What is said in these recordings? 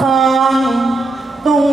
ทางต้อง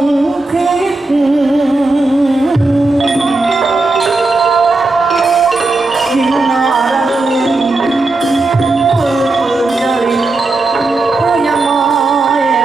คิดยิ่งน่ารักปืนจริตก็ยังไม่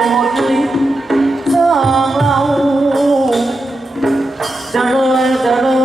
หมดฤทธิ์สร้างเราเจริญเจริ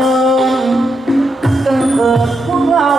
ญกันเกิดพวกเรา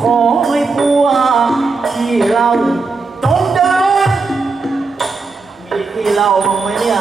ขอให้พวกที่เรา เราบ้างไหมเนี่ย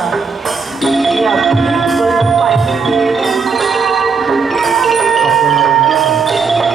เงียบเกินไปไม่มีขอบคุณครับ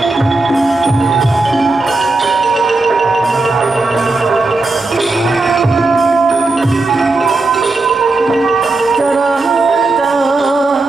เจริญเจริ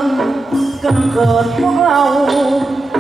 ญกันเกิดพวกเรา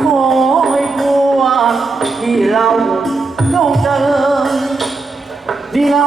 ขอให้พวกที่เราจงเจริญที่เรา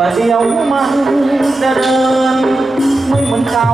ประเดี๋ยวมันจะเดิน ไม่เหมือนเก่า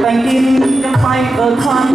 แต่งกินกันไปเกิดคัน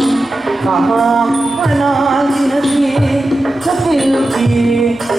ถ้าหากว่านานทีนาทีสักทีที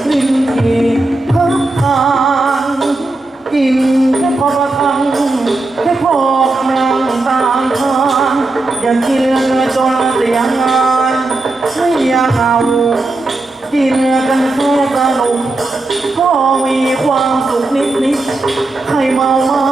ลิ้นทีเพิ่มทานกินแค่พอประทังแค่พอกำลังตามทานอย่ากินเลยจนเสียงานไม่อยากเอากินกันแค่สนุกก็มีความส ให้เมามา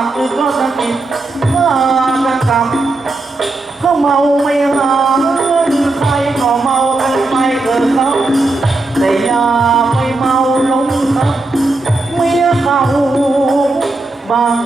กคือก็สะกิดถ้ากันกลับเขาเมาไม่หาเงินใครก็เมากันไปเกิดเขาแต่อย่าไปเมาลงครับเมียเขาบาง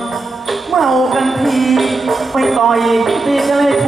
เมากันทีไปต่อยตีกันเลย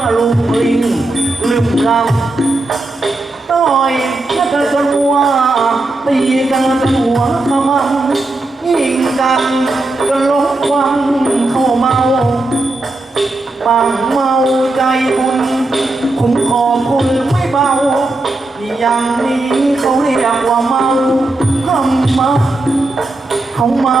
เขาเมา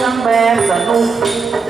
กันแบบสนุก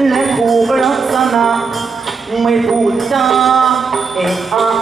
และถูกลักษณะ ไม่พูดจาเอกอัก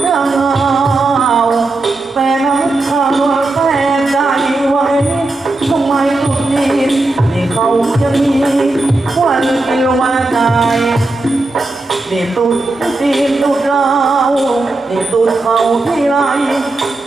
เรื่องราแต่น้ำข้าวแต่ใจไว้ทำไมทุกทีนี่เขาจะมีวันกินวันตายนี่ตุดจีนตุดเรานี่ตุดเขาที่ไร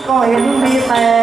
ก็เห็นมีแต่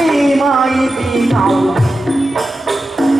ปีใหม่ปีเก่า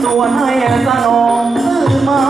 ส่วนให้สนองซื้อมา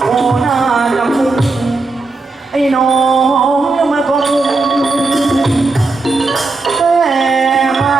โอ้หน้าจะมุงไอ้น้องมาก็มุงแต่มา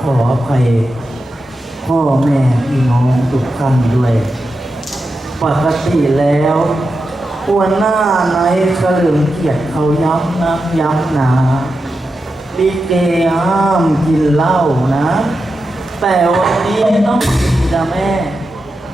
ขออภัยพ่อแม่พี่น้องทุกท่านด้วย ปกติแล้ววันหน้าไหนเฉลิมเกียรติเขาย้ำนะย้ำหนาลิเกห้ามกินเหล้านะ แต่วันนี้ต้องกินจ้ะแม่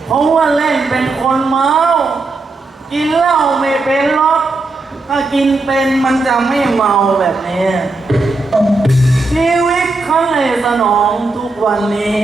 เพราะว่าเล่นเป็นคนเมา กินเหล้าไม่เป็นหรอกถ้ากินเป็นมันจะไม่เมาแบบนี้ ชีวิตเขาเลยสนองทุกวันนี้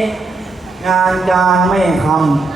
งานการไม่ทำ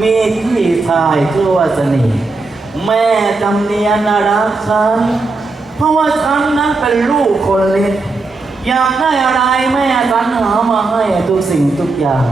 มีที่ทายทั่วสนิทแม่จำเนียนรักฉัน เพราะว่าฉันนั้นเป็นลูกคนเล็กอยากได้อะไรแม่สรรหามาให้ทุกสิ่งทุกอย่าง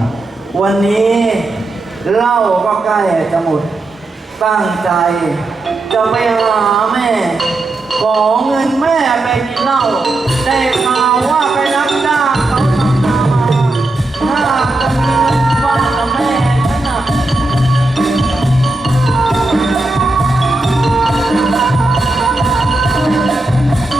วันนี้เหล้าก็ใกล้จะหมด ตั้งใจ จะไปหาแม่ ขอเงินแม่ไปกินเหล้าได้ข่าว